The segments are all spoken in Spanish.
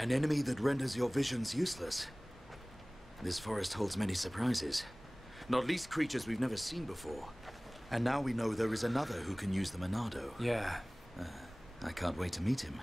An enemy that renders your visions useless. This forest holds many surprises. Not least creatures we've never seen before. And now we know there is another who can use the Monado. Yeah. Uh, I can't wait to meet him.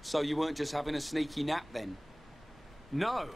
So you weren't just having a sneaky nap then? No!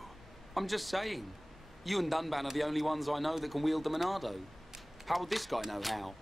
I'm just saying. You and Dunban are the only ones I know that can wield the Monado. How would this guy know how?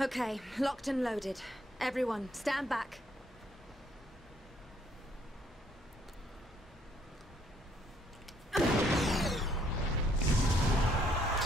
Okay, locked and loaded. Everyone, stand back.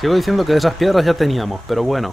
Sigo diciendo que de esas piedras ya teníamos, pero bueno.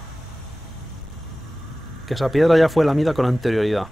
Que esa piedra ya fue lamida con anterioridad.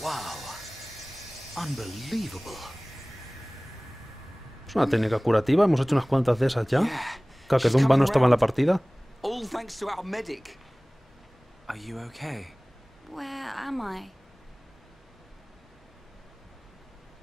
Wow. Unbelievable. Es una técnica curativa, hemos hecho unas cuantas de esas ya. Claro que Dumba no estaba en la partida. All thanks to our medic. Are you okay? Where am I?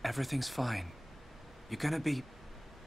Everything's fine. You're gonna be...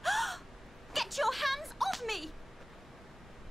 Get your hands off me!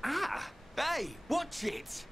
Ah! Hey, watch it!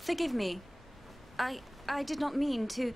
Forgive me. I I did not mean to.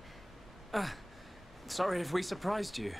Sorry if we surprised you.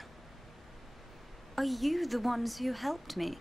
Are you the ones who helped me?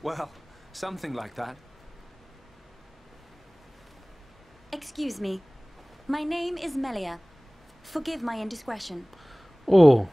Well, something like that. Excuse me. My name is Melia. Forgive my indiscretion. Oh,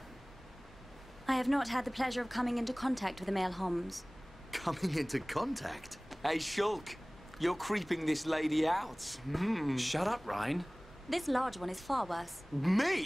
I have not had the pleasure of coming into contact with the male Homs. Coming into contact. Hey, Shulk, you're creeping this lady out. Hmm. Shut up, Ryan. This large one is far worse. Me?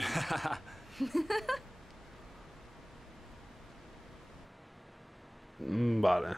mm, vale.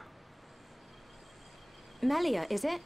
Melia, is it?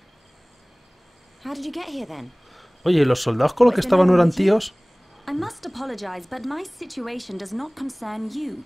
How did you get here then? Oye, ¿y los soldados con los que estaban no eran tíos? I must apologize, but my situation does not concern you.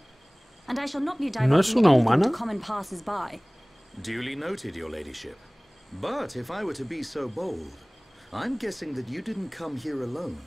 And I shall not be ¿No es divulging una humana? to common passers-by. Duly noted, your ladyship. But if I were to be so bold, I'm guessing that you didn't come here alone.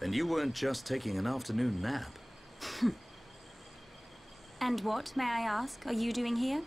And you weren't just taking an afternoon nap. And what, may I ask, are you doing here?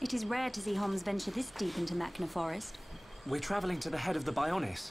It is rare to see Homs venture this deep into Machna Forest. We're traveling to the head of the Bionis.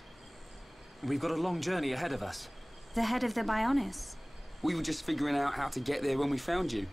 We've got a long journey ahead of us. The head of the Bionis. We were just figuring out how to get there when we found you.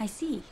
I see.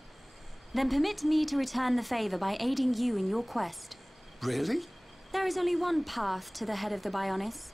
Then permit me to return the favor by aiding you in your quest. Really? There is only one path to the head of the Bionis.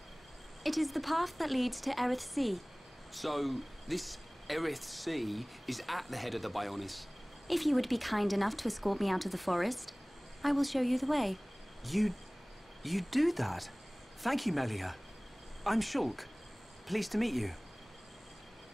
It is the path that leads to Erith Sea. So, this Erith Sea is at the head of the Bionis. If you would be kind enough to escort me out of the forest, I will show you the way. You... you do that? Thank you, Melia. I'm Shulk. Pleased to meet you.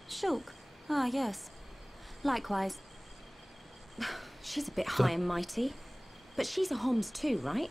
Shulk. Ah, yes. Likewise. She's a bit high and mighty. But she's a Homs too, right?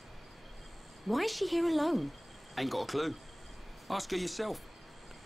Why is she here alone? Ain't got a clue. Ask her yourself.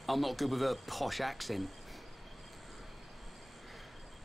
I'm not good with her posh accent.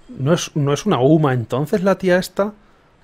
¿No es, ¿No es una Uma entonces la tía esta?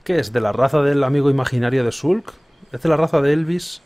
¿Qué es? ¿De la raza del amigo imaginario de Sulk? ¿Es de la raza de Elvis?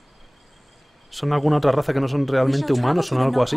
¿Son alguna otra raza que no son realmente humanos? ¿Son algo así?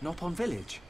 Nopon Village.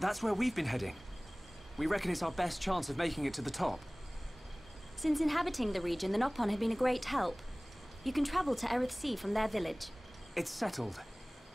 That's where we've been heading. We reckon it's our best chance of making it to the top. Since inhabiting the region, the Nopon have been a great help. You can travel to Erith Sea from their village. It's settled.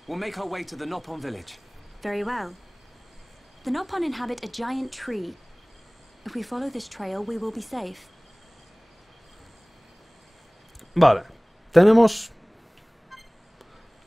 We'll make our way to the Nopon Village. Very well. The Nopon inhabit a giant tree. If we follow this trail, we will be safe. Vale. Tenemos...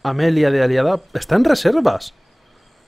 Amelia de aliada. Está en reservas.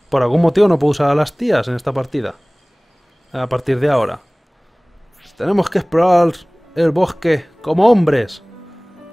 Por algún motivo no puedo usar a las tías en esta partida. A partir de ahora. Tenemos que explorar el bosque como hombres.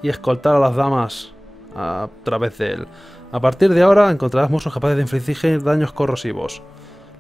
Y escoltar a las damas a través de él. A partir de ahora encontrarás monstruos capaces de infligir daños corrosivos.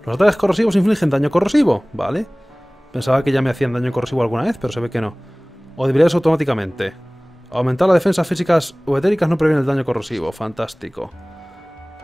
Los ataques corrosivos infligen daño corrosivo, ¿vale? Pensaba que ya me hacían daño corrosivo alguna vez, pero se ve que no. O debilidades automáticamente. Aumentar la defensa físicas o etéricas no previene el daño corrosivo. Fantástico.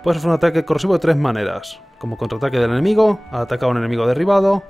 Puedes hacer un ataque corrosivo de tres maneras. Como contraataque del enemigo, al atacar a un enemigo derribado,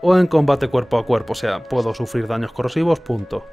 o en combate cuerpo a cuerpo. O sea, puedo sufrir daños corrosivos, punto.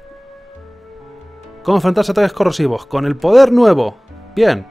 ¿Cómo enfrentarse a ataques corrosivos? Con el poder nuevo. Bien.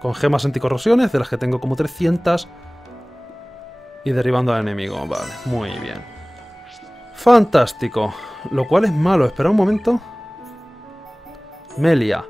Con gemas anticorrosiones, de las que tengo como 300. Y derribando al enemigo. Vale, muy bien. Fantástico. Lo cual es malo. Espera un momento. Melia.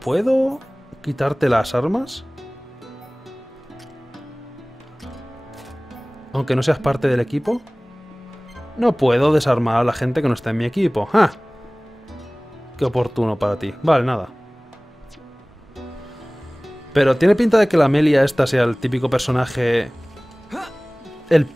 ¿Puedo quitarte las armas? Aunque no seas parte del equipo. No puedo desarmar a la gente que no está en mi equipo. ¡Ah! Qué oportuno para ti. Vale, nada. Pero tiene pinta de que la Melia esta sea el típico personaje... El...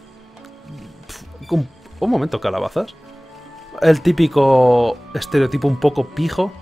Un, un momento, calabazas. El típico estereotipo un poco pijo.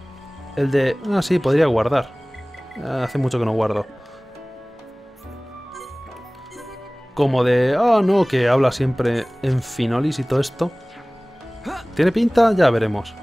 El de... Ah, sí, podría guardar. Ah, Hace mucho que no guardo. Como de... Ah, no, que habla siempre en finolis y todo esto. ¿Tiene pinta? Ya veremos.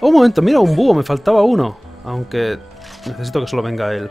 Un momento, mira, un búho, me faltaba uno. Aunque necesito que solo venga él.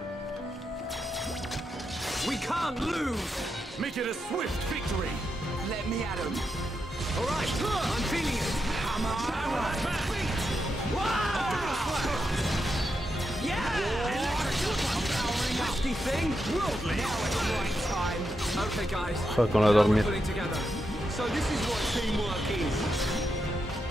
Guys. Joder, con lo de dormir.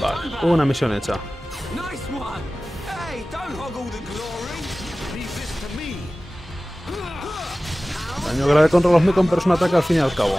Vale, una misión. Nice one! Hey, don't all the glory! Leave this to me! Daño grave contra los Mekon, pero es un ataque al fin y al cabo.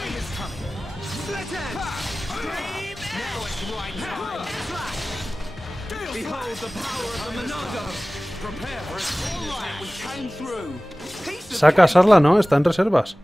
Saca a Sarla, ¿no? Está en reservas.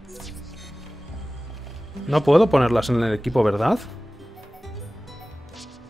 No puedo ponerlas en el equipo, ¿verdad?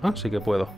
Ah, sí que puedo.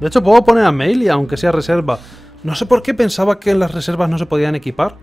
De hecho, puedo poner a Melia, aunque sea reserva. No sé por qué pensaba que en las reservas no se podían equipar.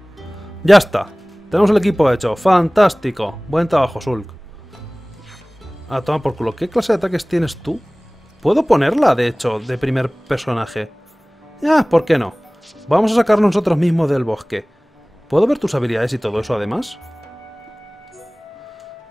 Ya está. Tenemos el equipo hecho. Fantástico. Buen trabajo, Sulk. Ah, toma por culo. ¿Qué clase de ataques tienes tú? Puedo ponerla, de hecho, de primer personaje. Ya, ¿por qué no? Vamos a sacar nosotros mismos del bosque. ¿Puedo ver tus habilidades y todo eso además?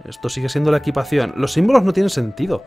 Esto sigue siendo la equipación. Los símbolos no tienen sentido.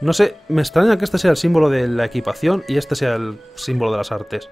No sé, me extraña que este sea el símbolo de la equipación y este sea el símbolo de las artes.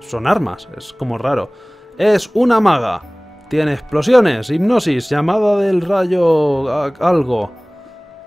Son armas, es como raro. Es una maga. Tiene explosiones, hipnosis, llamada del rayo... algo.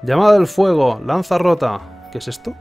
Llamada del fuego, lanza rota. ¿Qué es esto?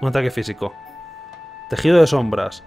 Un ataque físico. Tejido de sombras.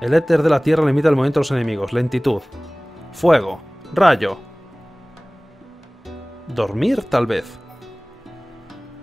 El éter de la tierra limita el movimiento de los enemigos. Lentitud. Fuego. Rayo. Dormir, tal vez.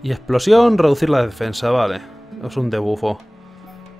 Y explosión, reducir la defensa, vale. Es un debufo.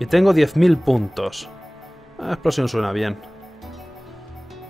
Y tengo 10.000 puntos. Ah, explosión suena bien.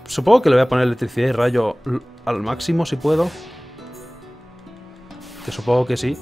Supongo que le voy a poner electricidad y rayo al máximo si puedo. Que supongo que sí.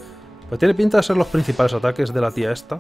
Pero tiene pinta de ser los principales ataques de la tía esta.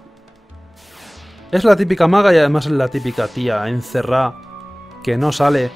Es la típica maga y además es la típica tía encerrada que no sale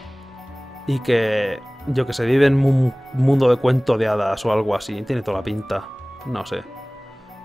y que, yo que sé, vive en un mundo de cuento de hadas o algo así. Tiene toda la pinta. No sé.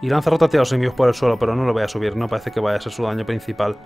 Y lanza rota a los enemigos por el suelo, pero no lo voy a subir. No parece que vaya a ser su daño principal.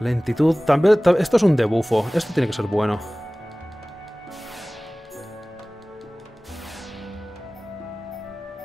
Lentitud. También, ta- esto es un debufo. Esto tiene que ser bueno.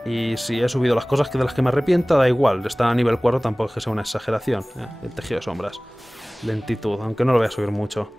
Y si he subido las cosas que de las que me arrepienta, da igual. Está a nivel 4, tampoco es que sea una exageración. eh, El tejido de sombras. Lentitud, aunque no lo voy a subir mucho.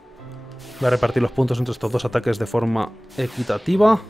Voy a repartir los puntos entre estos dos ataques de forma equitativa.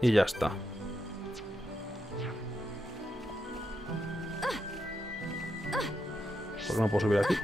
Y ya está. ¿Por qué no puedo subir aquí?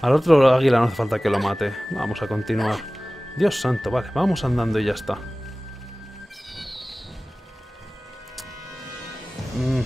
Al otro águila no hace falta que lo mate. Vamos a continuar. Dios santo, vale, vamos andando y ya está. Mm.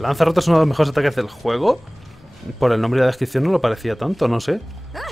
Lanzarote es uno de los mejores ataques del juego. Por el nombre y la descripción no lo parecía tanto, no sé.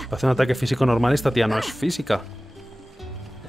Parece un ataque físico normal y esta tía no es física.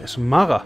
Es maga.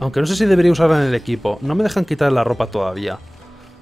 Aunque no sé si debería usarla en el equipo. No me dejan quitar la ropa todavía.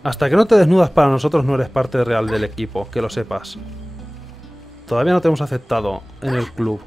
Hasta que no te desnudas para nosotros no eres parte real del equipo, que lo sepas. Todavía no te hemos aceptado en el club.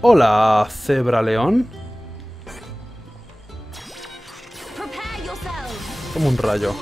Hola, Cebra León. Como un rayo.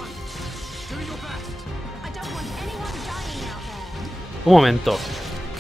Un momento.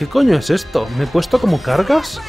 ¿Qué coño es esto? ¿Me he puesto como cargas?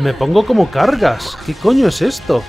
Me pongo como cargas. ¿Qué coño es esto?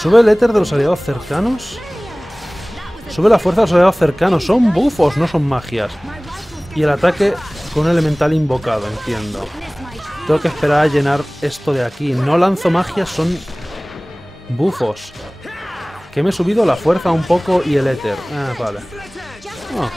Sube el éter de los aliados cercanos. Sube la fuerza de los aliados cercanos. Son bufos, no son magias. Y el ataque con elemental invocado, entiendo. Tengo que esperar a llenar esto de aquí. No lanzo magias, son bufos. Que me he subido la fuerza un poco y el éter. Ah, vale. Ah,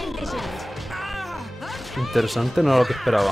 interesante, no era lo que esperaba.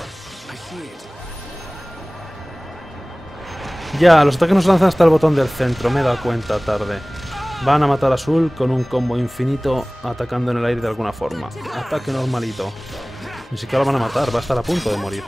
Ya, los ataques nos lanzan hasta el botón del centro, me he dado cuenta tarde. Van a matar a Azul con un combo infinito atacando en el aire de alguna forma. Ataque normalito. Ni siquiera lo van a matar, va a estar a punto de morir.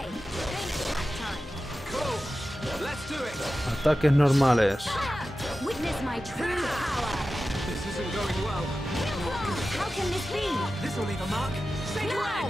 Mark. Stay No!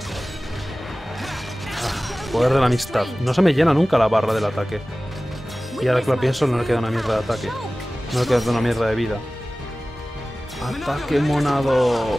Poder de la amistad. No se me llena nunca la barra del ataque. Y ahora que lo pienso, no le queda una mierda de ataque. No le queda una mierda de vida. Ataque monado.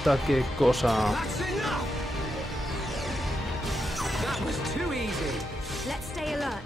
Ataque cosa. That was too easy. Let's stay alert.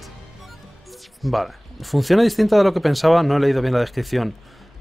Vale. Funciona distinta de lo que pensaba, no he leído bien la descripción.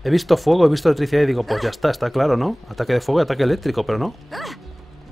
He visto fuego, he visto electricidad y digo, pues ya está, está claro, ¿no? Ataque de fuego y ataque eléctrico, pero no.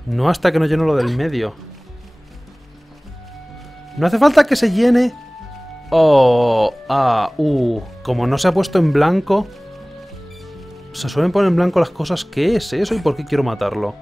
No hasta que no lleno lo del medio. No hace falta que se llene... Oh, ah, uh. Como no se ha puesto en blanco... Se suelen poner en blanco las cosas. ¿Qué es eso y por qué quiero matarlo?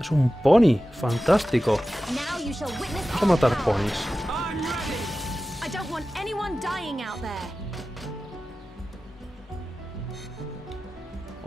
Es un pony. Fantástico. Vamos a matar ponis.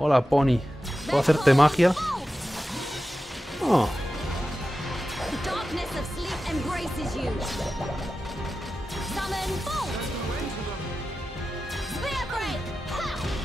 Hola, pony. ¿Puedo hacerte magia? Oh,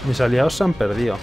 mis aliados se han perdido.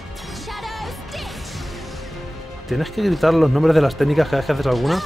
¿Tienes que gritar los nombres de las técnicas cada vez que haces alguna?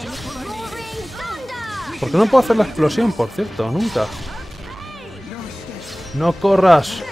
Am roaring thunder. ¿Por qué no puedo hacer la explosión, por cierto? Nunca. No corras.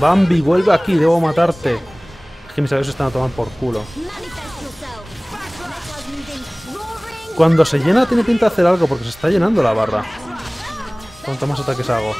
Bambi, vuelve aquí, debo matarte. Es que mis aliados se están a tomar por culo. Cuando se llena tiene pinta de hacer algo porque se está llenando la barra. Cuanto más ataques hago.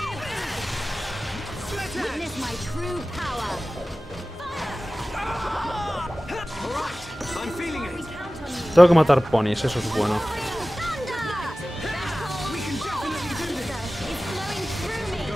Tengo que matar ponis, eso es bueno.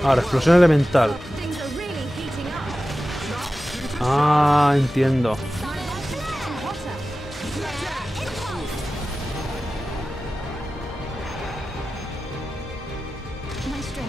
Ahora, explosión elemental. Ah, entiendo.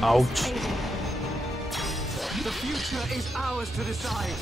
Ouch. The future is ours to decide.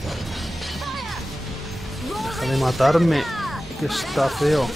Deja de matarme. Que está feo.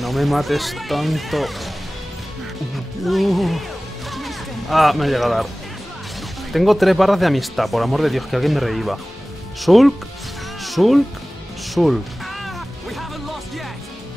No me mates tanto. Uh. Ah, me llega a dar. Tengo tres barras de amistad, por amor de Dios, que alguien me reviva. Sulk, Sulk, Sulk.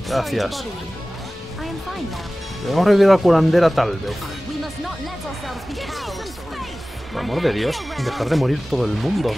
Gracias. Debemos revivir a la curandera tal vez. Por amor de Dios, dejar de morir todo el mundo.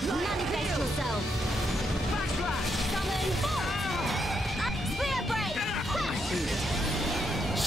Manifest yourself.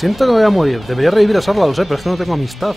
Siento que voy a morir. Debería revivir a Sarlaus, eh, pero es que no tengo amistad.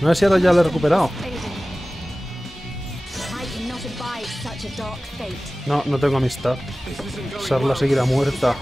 No sé si ahora ya lo he recuperado. No, no tengo amistad. Sarla seguirá muerta.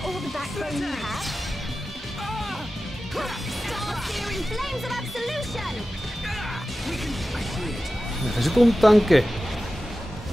Necesito un tanque.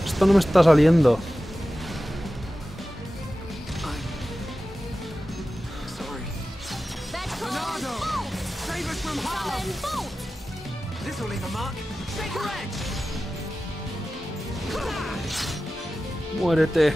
Esto no me está saliendo.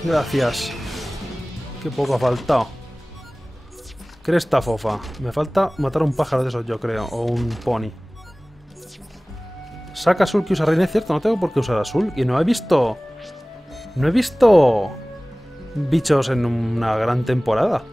Gracias. Qué poco ha faltado. Cresta fofa. Me falta matar un pájaro de esos, yo creo. O un pony. Saca azul que usa reina, es cierto, no tengo por qué usar azul. Y no he visto... No he visto... Bichos en una gran temporada.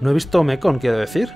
No he visto Mekon, quiero decir.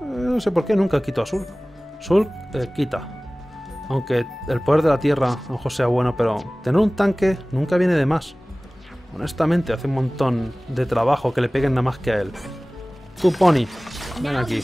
Eh, no sé por qué, nunca quito azul. Sul eh, quita. Aunque el poder de la tierra a lo mejor sea bueno, pero tener un tanque nunca viene de más. Honestamente, hace un montón de trabajo que le peguen nada más que a él. Tu pony, ven aquí.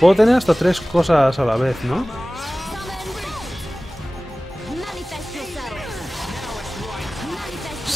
Puedo tener hasta tres cosas a la vez, ¿no?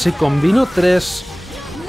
Si combino tres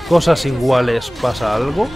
cosas iguales, ¿pasa algo?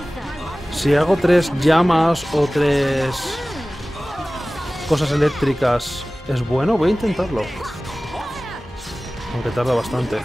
Si hago tres llamas o tres cosas eléctricas, ¿es bueno? Voy a intentarlo. Aunque tarda bastante.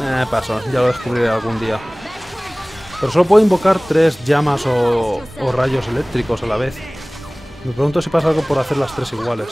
Eh, paso, ya lo descubriré algún día. Pero solo puedo invocar tres llamas o rayos eléctricos a la vez. Me pregunto si pasa algo por hacer las tres iguales.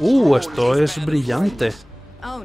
Uh, esto es brillante. Oh.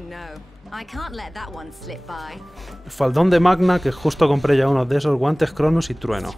Faldón de Magna, que justo compré ya uno de esos, guantes Cronus y Trueno.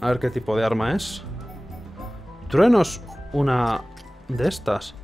A ver qué tipo de arma es. Trueno es una de estas.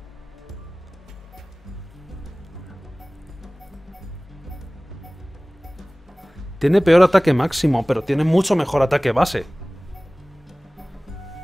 Tiene peor ataque máximo, pero tiene mucho mejor ataque base.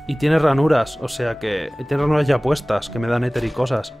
Y tiene ranuras, o sea que... Tiene ranuras ya puestas, que me dan éter y cosas.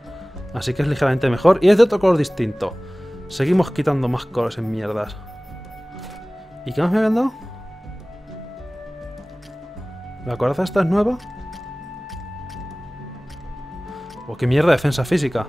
Así que es ligeramente mejor. Y es de otro color distinto. Seguimos quitando más colores en mierdas. ¿Y qué más me habían dado? ¿La coraza esta es nueva? ¿O qué mierda defensa física?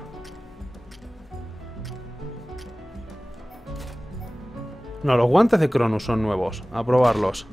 No, los guantes de Cronus son nuevos. A probarlos.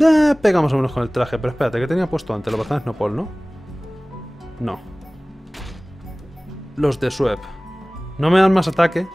Eh, pegamos o menos con el traje, pero espérate, ¿qué tenía puesto antes? Los bastones no Paul, ¿no? No. Los de Swep. No me dan más ataque.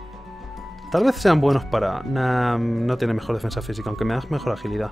Tal vez sean buenos para... Nah, no tiene mejor defensa física, aunque me da mejor agilidad.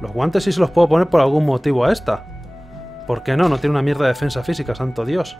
Los guantes sí se los puedo poner por algún motivo a esta. ¿Por qué no? No tiene una mierda de defensa física, santo Dios.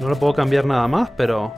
No le puedo cambiar nada más, pero...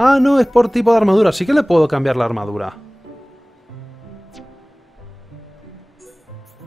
Ah, no, es por tipo de armadura. Sí que le puedo cambiar la armadura.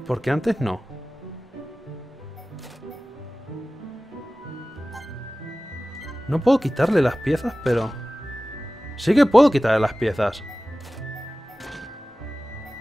Porque antes no. No puedo quitarle las piezas, pero... Sí que puedo quitarle las piezas.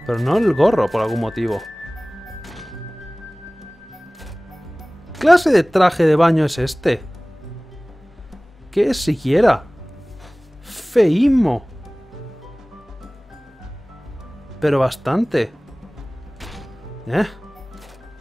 Pero no el gorro, por algún motivo. ¿Qué clase de traje de baño es este? ¿Qué es siquiera? Feísmo. Pero bastante. ¿Eh?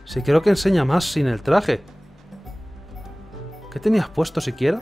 Si creo que enseña más sin el traje. ¿Qué tenías puesto siquiera?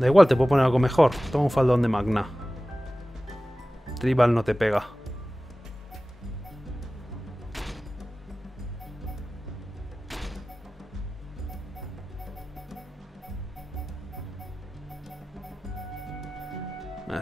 Da igual, te puedo poner algo mejor. Toma un faldón de magna. Tribal no te pega.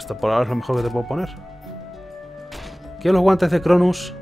Esto por ahora es lo mejor que te puedo poner. ¿Quiero los guantes de Cronus?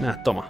Nah, toma.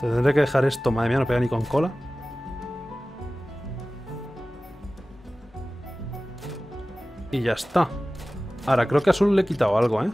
Te tendré que dejar esto. Madre mía, no pega ni con cola. Y ya está. Ahora, creo que a Azul le he quitado algo, ¿eh?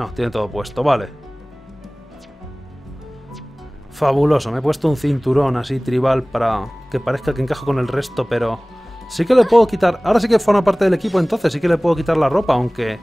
No, tiene todo puesto, vale. Fabuloso, me he puesto un cinturón así tribal para que parezca que encajo con el resto, pero... Sí que le puedo quitar... Ahora sí que forma parte del equipo, entonces sí que le puedo quitar la ropa, aunque...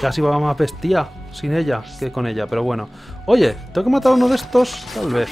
Casi va más bestia sin ella que con ella, pero bueno. Oye, ¿tengo que matar a uno de estos? Tal vez.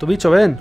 Tu bicho, ven.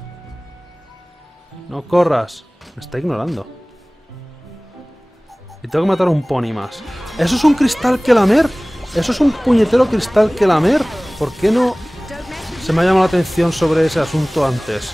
No corras. Me está ignorando. Y tengo que matar a un pony más. ¿Eso es un cristal que lamer? ¿Eso es un puñetero cristal que lamer? ¿Por qué no se me ha llamado la atención sobre ese asunto antes?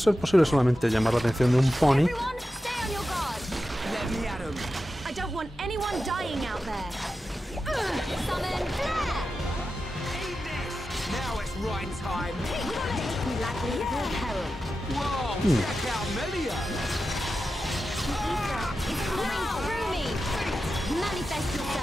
Ser posible solamente llamar la atención de un pony? Yourself.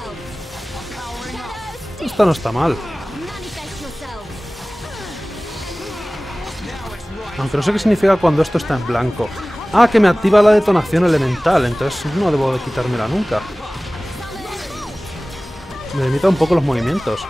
Shadows, Esta no está mal. Aunque no sé qué significa cuando esto está en blanco. Ah, que me activa la detonación elemental, entonces no debo de quitármela nunca. Me limita un poco los movimientos.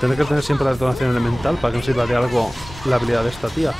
Tendré que tener siempre la detonación elemental para que me sirva de algo la habilidad de esta tía.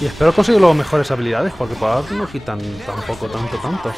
Y espero conseguir luego mejores habilidades, porque por ahora no quitan tampoco tanto, tanto.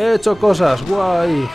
He hecho cosas, guay.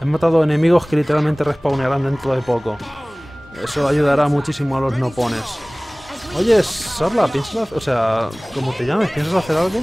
He matado enemigos que literalmente respawnearán dentro de poco. Eso ayudará muchísimo a los nopones. Oye, Sarla, ¿piensas, o sea, como te llames, piensas hacer algo?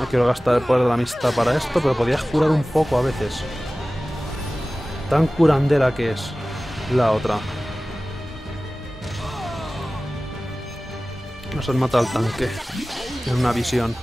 No quiero gastar el poder de la amistad para esto, pero podías curar un poco a veces. Tan curandera que es la otra. Nos han matado al tanque. En una visión.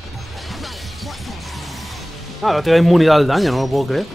Ah, ahora tiene inmunidad al daño, no lo puedo creer.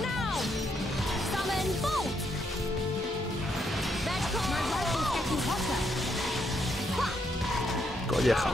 Colleja.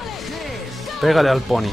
Pégale al pony.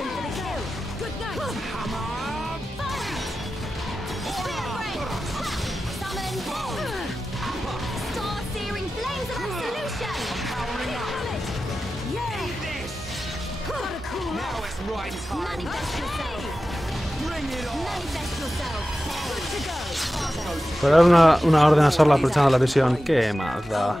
Pero dar una, una orden a Sarla aprovechando la visión. ¿Qué más da?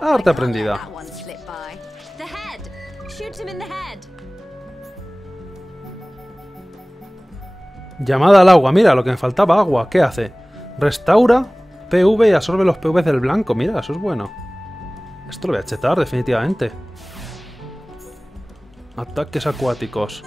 Arte aprendida. Llamada al agua. Mira, lo que me faltaba agua. ¿Qué hace? Restaura PV y absorbe los PV del blanco. Mira, eso es bueno. Esto lo voy a chetar, definitivamente. Ataques acuáticos.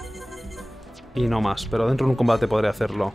Y no más, pero dentro de un combate podré hacerlo.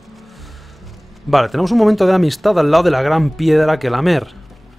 Vale, tenemos un momento de amistad al lado de la gran piedra que lamer.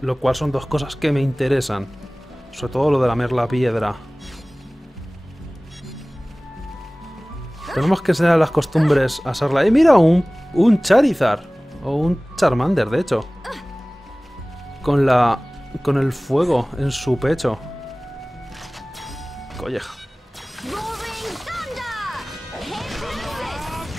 Lo cual son dos cosas que me interesan. Sobre todo lo de lamer la piedra. Tenemos que enseñar las costumbres a Sarla. ¡Eh, mira! Un, un Charizard. O un Charmander, de hecho. Con la... Con el fuego en su pecho. Colleja.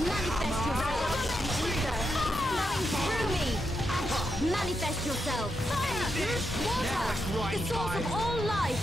Manifest yourself! Manifest yourself! Fire! Water, the source of all life!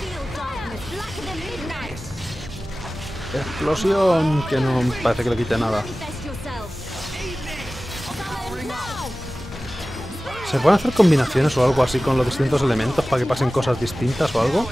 Feel darkness blacker than midnight! Explosión. Que no parece que le quite nada. ¿Se pueden hacer combinaciones o algo así con los distintos elementos para que pasen cosas distintas o algo?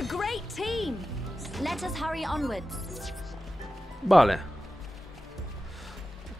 A great team. Let us hurry onwards. Vale.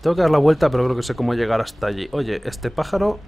Tengo que dar la vuelta, pero creo que sé cómo llegar hasta allí. Oye, este pájaro...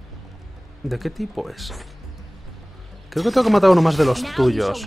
¿De qué tipo es? Creo que tengo que matar a uno más de los tuyos.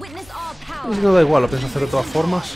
Y no da igual, lo pienso hacer de todas formas.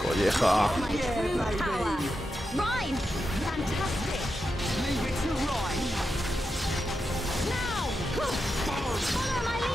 Colleja. Fantastic!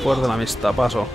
La amistad, paso.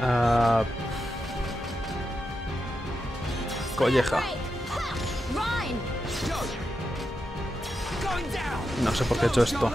Ah, colleja. No sé por qué he hecho esto.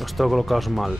Los tengo colocados mal.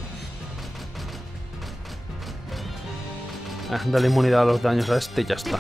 Eh, dale inmunidad a los daños a este y ya está.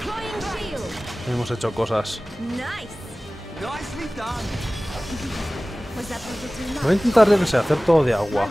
Hemos hecho cosas. Much? Voy a intentar, yo que sé, hacer todo de agua.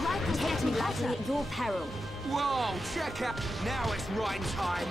Time.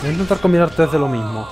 Voy a intentar combinar tres de lo mismo.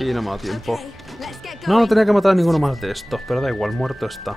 Y no me da tiempo. No, no tenía que matar a ninguno más de estos, pero da igual, muerto está.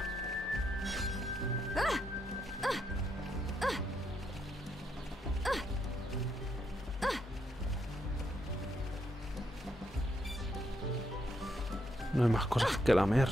No hay más cosas que lamer.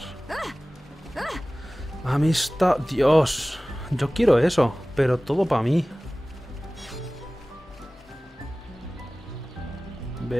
Amistad, Dios. Yo quiero eso, pero todo para mí.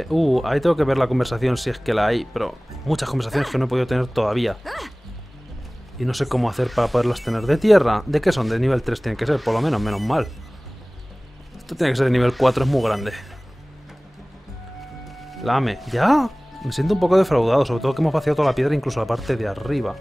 Uh, ahí tengo que ver la conversación si es que la hay, pero muchas conversaciones que no he podido tener todavía. Y no sé cómo hacer para poderlas tener. ¿De tierra? ¿De qué son? De nivel 3 tiene que ser, por lo menos, menos mal. Esto tiene que ser de nivel 4, es muy grande. Lame. ¿Ya? Me siento un poco defraudado, sobre todo que hemos vaciado toda la piedra, incluso la parte de arriba.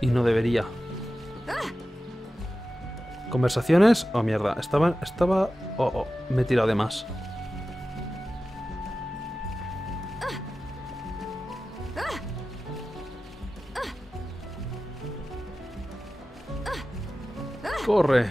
Y no debería. Conversaciones. Oh, mierda. Estaba. Estaba. Oh, oh. Me he tirado de más. Corre.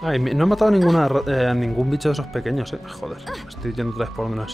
Ay, no he matado ninguna, eh, ningún bicho de esos pequeños, eh. Joder, estoy yendo otra vez por donde no.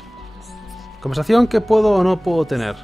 Conversación que puedo o no puedo tener.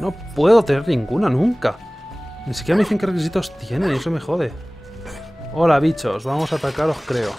No puedo tener ninguna nunca. Ni siquiera me dicen qué requisitos tienen eso me jode. Hola bichos, vamos a atacaros creo.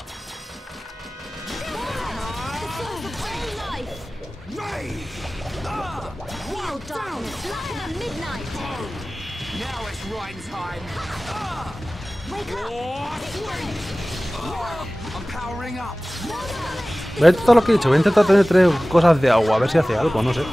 Voy a intentar lo que he dicho, voy a intentar tener tres cosas de agua, a ver si hace algo, no sé.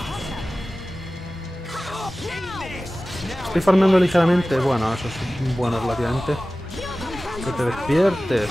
Estoy farmeando ligeramente, bueno, eso es bueno relativamente. Que te despiertes.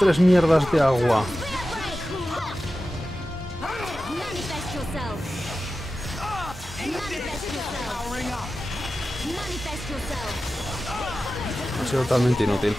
Tres mierdas de agua. Ha sido totalmente inútil.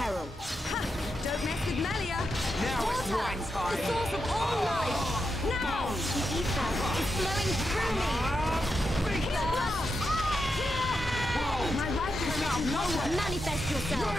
Manifest yourself!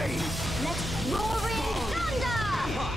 Let's roar in thunder!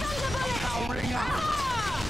Thunderbolt! Powering up. Ah!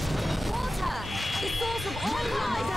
Water! The source of all life!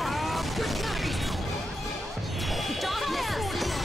The darkness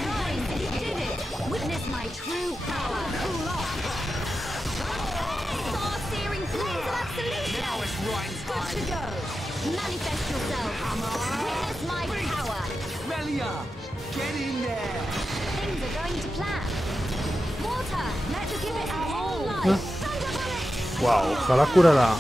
ojalá.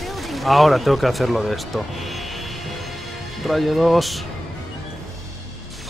Building Ahora tengo que hacerlo de esto. Rayo 2.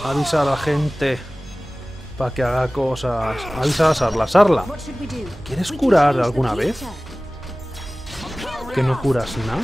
Avisa a la gente. Para que haga cosas. Avisa a Sarla. Sarla? ¿quieres curar alguna vez? Que no curas nada.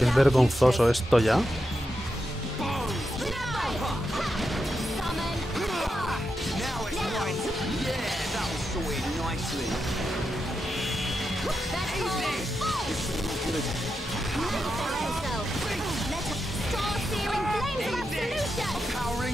Es vergonzoso esto ya.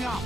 Now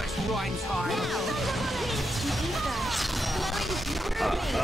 it's time.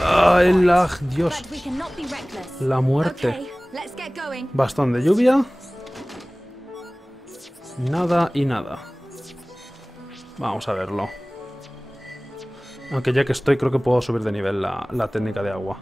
¡Ay, lag! Dios. La muerte. Bastón de lluvia. Nada y nada. Vamos a verlo. Aunque ya que estoy, creo que puedo subir de nivel la, la técnica de agua.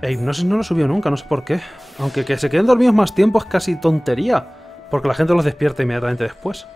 E Hipnosis no lo subió nunca, no sé por qué. Aunque que se queden dormidos más tiempo es casi tontería. Porque la gente los despierta inmediatamente después.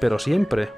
Pero siempre.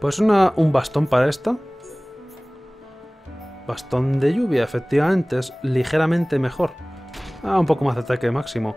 Pues una, un bastón para esta. Bastón de lluvia, efectivamente, es ligeramente mejor. Ah, un poco más de ataque máximo.